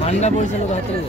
ঠান্ডা পড়েছে হাতে হাত?